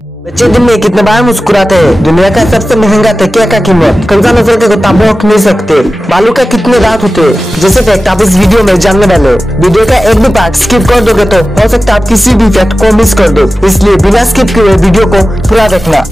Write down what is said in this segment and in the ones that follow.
बच्चे दिन में कितने बार मुस्कुराते हैं? दुनिया का सबसे महँगा तकिया का कीमत। कंजा नस्ल के कुत्ता भौंक नहीं सकते। बालू का कितने दांत होते जैसे फैक्ट आप इस वीडियो में जानने वाले वीडियो का एक भी पार्ट स्किप कर दोगे तो हो सकता है आप किसी भी फैक्ट को मिस कर दो। इसलिए बिना स्किप किए वीडियो को पूरा देखना।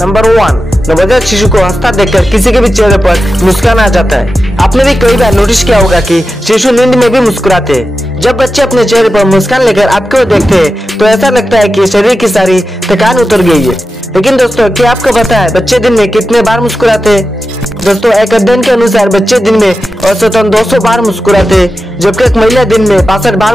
नंबर वन नवजात शिशु को हंसता देखकर किसी के भी चेहरे पर मुस्कान आ जाता है। आपने भी कई बार नोटिस किया होगा कि शिशु नींद में भी मुस्कुराते हैं। जब बच्चे अपने चेहरे पर मुस्कान लेकर आपको देखते हैं तो ऐसा लगता है कि शरीर की सारी थकान उतर गई है। लेकिन दोस्तों, क्या आपको पता है बच्चे दिन में कितने बार मुस्कुराते हैं? दोस्तों, एक अध्ययन के अनुसार बच्चे दिन में औसतन 200 बार मुस्कुराते जबकि एक महिला दिन में बासठ बार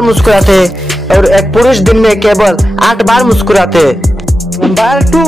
मुस्कुराते और एक पुरुष दिन में केवल आठ बार मुस्कुराते नंबर टू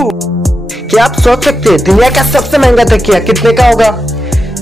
क्या आप सोच सकते हैं दुनिया का सबसे महँगा तकिया कितने का होगा?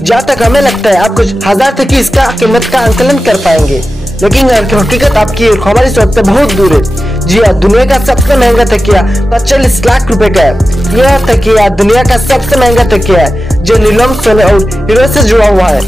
जहाँ तक हमें लगता है, आप कुछ हज़ार तक ही इसका कीमत का आंकलन कर पाएँगे। लेकिन हकीकत आपकी हमारी सोच से बहुत दूर है। जी हाँ दुनिया का सबसे महँगा तकिया पचालीस लाख रुपए का है। यह तकिया दुनिया का सबसे महँगा तकिया है, जो नीलम, सोने और हीरो से जुड़ा हुआ है।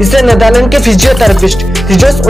इसे नेदरलैंड के फिजियोथेरेपिस्ट हिजोस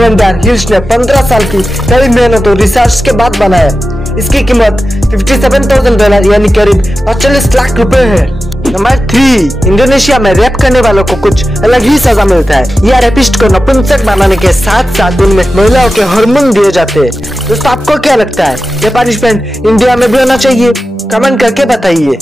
हिल्स ने 15 साल की कड़ी मेहनत और रिसर्च के बाद बनाया। इसकी कीमत 57,000 डॉलर यानी करीब 45 लाख रुपए है। नंबर थ्री इंडोनेशिया में रैप करने वालों को कुछ अलग ही सजा मिलता है। यह रेपिस्ट को नपुंसक बनाने के साथ साथ उनमें महिलाओं के हार्मोन दिए जाते हैं। दोस्तों आपको क्या लगता है? ये पनिशमेंट इंडिया में भी होना चाहिए? कमेंट करके बताइए।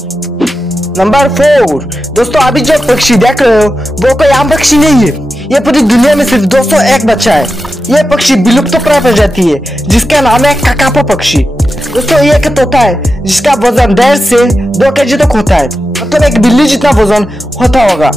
नंबर फोर दोस्तों अभी जो पक्षी देख रहे हो वो कोई आम पक्षी नहीं है। ये पूरी दुनिया में सिर्फ़ 201 बच्चा है। ये पक्षी विलुप्त तो प्राप्त हो जाती है जिसका नाम है काकापो पक्षी। दोस्तों ये एक तोता है जिसका वज़न डेढ़ से दो के जी तक होता है मतलब एक बिल्ली जितना वज़न होता होगा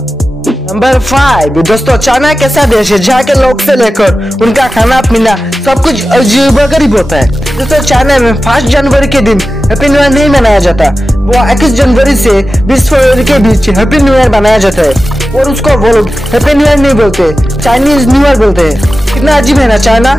नंबर फाइव दोस्तों चाइना एक ऐसा देश है जहाँ के लोग से लेकर उनका खाना पीना सब कुछ अजीब गरीब होता है दोस्तों चाइना में फ़र्स्ट जनवरी के दिन हैप्पी न्यू ईयर नहीं मनाया जाता वो इक्कीस जनवरी से बीस फरवरी के बीच हैप्पी न्यू ईयर मनाया जाता है और उसको वो लोग हैप्पी न्यू ईयर नहीं बोलते चाइनीज़ न्यू ईयर बोलते हैं कितना अजीब है ना चाइना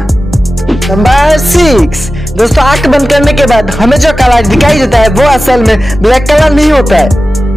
नंबर सिक्स। दोस्तों, आँख बंद करने के बाद हमें जो कलर दिखाई देता है, वो असल में ब्लैक कलर नहीं होता है।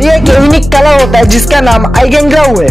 ये एक यूनिक कलर होता है, जिसका नाम आइगेंग्राउ है।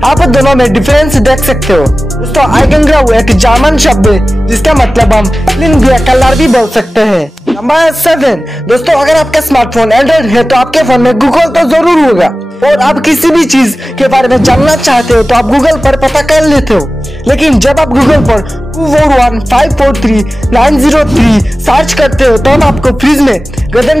आप दोनों में डिफरेंस देख सकते हो। दोस्तों आइगेंग्राउ एक जर्मन शब्द है, जिसका मतलब हम लिंगुआ कलर भी बोल सकते हैं। Number seven. दोस्तों, अगर आपका स्मार्टफ़ोन एंड्रॉइड है तो आपके फ़ोन में गूगल तो ज़रूर होगा। और आप किसी भी चीज़ के बारे में जानना चाहते हो तो आप गूगल पर पता कर लेते हो। लेकिन जब आप गूगल पर two four one five four three nine zero three search करते हो तो आपको फ्रिज में गर्दन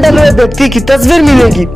डले हुए व्यक्ति की तस्वीर मिलेगी।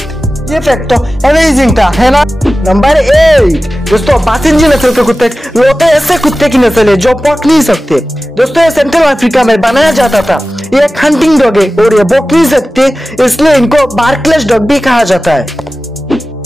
ये फैक्ट तो अमेजिंग था, है ना? नंबर एट दोस्तों, बासिंजी नस्ल के कुत्ते लोटे ऐसे कुत्ते की नस्ल है जो पक नहीं सकते। दोस्तों, ये सेंट्रल अफ्रीका में बनाया जाता था। ये हंटिंग डॉग है और ये बोक नहीं सकते, इसलिए इनको बार्कलेस डॉग भी कहा जाता है।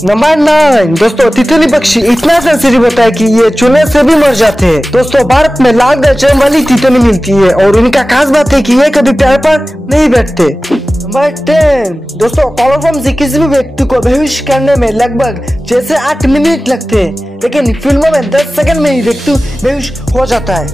नंबर नाइन, दोस्तों, तितली पक्षी इतना सेंसिटिव होता है कि ये चूने से भी मर जाते हैं। दोस्तों, भारत में लाल दर्जन वाली तितली मिलती है और इनका खास बात है कि ये कभी प्यार पर नहीं बैठते। नंबर टेन, दोस्तों क्लोरोफॉर्म से किसी भी व्यक्ति को बेहोश करने में लगभग छह से आठ मिनट लगते हैं, लेकिन फ़िल्मों में दस सेकंड में ही व्यक्ति बेहोश हो जाता है।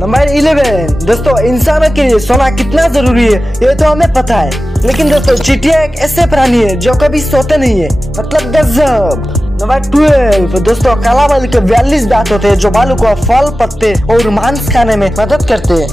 नंबर इलेवन, दोस्तों, इंसानों के लिए सोना कितना ज़रूरी है, ये तो हमें पता है। लेकिन दोस्तों चीटिया एक ऐसे प्राणी है जो कभी सोते नहीं है। मतलब गजब। नंबर ट्वेल्व दोस्तों काला बालू के बयालीस दांत होते हैं जो बालू को फल, पत्ते और मांस खाने में मदद करते हैं।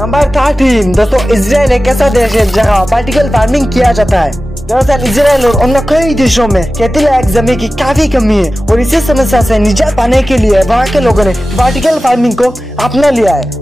नंबर थर्टीन दोस्तों इसराइल एक ऐसा देश है जहाँ वर्टिकल फ़ार्मिंग किया जाता है। दरअसल इसराइल और अन्य कई देशों में खेती लायक ज़मीन की काफ़ी कमी है और इसी समस्या से निजात पाने के लिए वहाँ के लोगों ने वर्टिकल फ़ार्मिंग को अपना लिया है।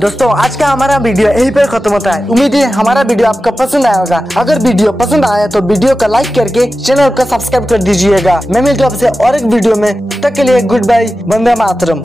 दोस्तों, आज का हमारा वीडियो यहीं पर खत्म होता है। उम्मीद है हमारा वीडियो आपको पसंद आया होगा। अगर वीडियो पसंद आया तो वीडियो का लाइक करके चैनल को सब्सक्राइब कर दीजिएगा। मैं मिलता हूँ आपसे और एक वीडियो में। तब तक के लिए गुड बाय वंदे मातरम।